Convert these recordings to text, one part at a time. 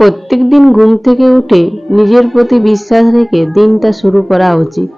প্রত্যেক দিন ঘুম থেকে উঠে নিজের প্রতি বিশ্বাস রেখে দিনটা শুরু করা উচিত।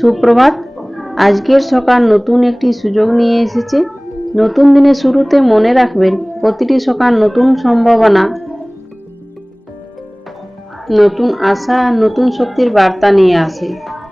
সুপ্রভাত, আজকের সকাল নতুন একটি সুযোগ নিয়ে এসেছে। নতুন দিনের শুরুতে মনে রাখবেন, প্রতিটি সকাল নতুন সম্ভাবনা, নতুন আশা, নতুন শক্তির বার্তা নিয়ে আসে।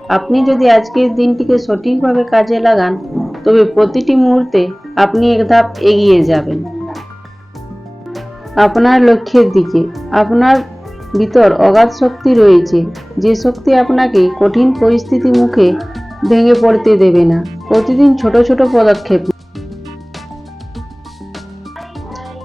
আপনি যদি আজকের দিনটিকে সঠিকভাবে কাজে লাগান, তবে প্রতিটি মুহূর্তে আপনি এক ধাপ এগিয়ে যাবেন। আপনার লক্ষ্যের দিকে। আপনার ভিতর অগাধ শক্তি রয়েছে। যে শক্তি আপনাকে কঠিন পরিস্থিতি মুখে ভেঙে পড়তে দেবে না। প্রতিদিন ছোট ছোট পদক্ষেপ।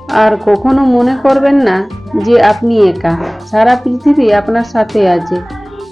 আর কখনো মনে করবেন না যে আপনি একা। সারা পৃথিবী আপনার সাথে আছে।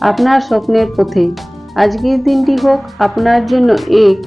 আপনার স্বপ্নের পথে। আজকের দিনটি হোক আপনার জন্য এক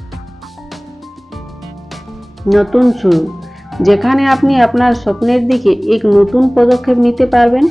নতুন শুরু। যেখানে আপনি আপনার স্বপ্নের দিকে এক নতুন পদক্ষেপ নিতে পারবেন।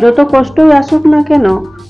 যত কষ্টই আসুক না কেন,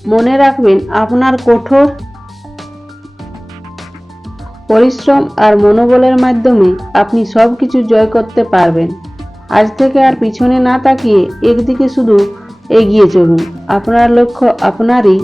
মনে রাখবেন আপনার কঠোর পরিশ্রম আর মনোবলের মাধ্যমে আপনি সব কিছু জয় করতে পারবেন। আজ থেকে আর পিছনে না তাকিয়ে একদিকে শুধু এগিয়ে চলুন। আপনার লক্ষ্য আপনারই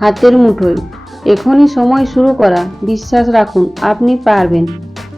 হাতের মুঠোয়। এখনই সময় শুরু করা। বিশ্বাস রাখুন, আপনি পারবেন।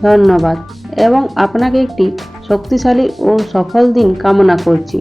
ধন্যবাদ। এবং আপনাকে একটি শক্তিশালী ও সফল দিন কামনা করছি।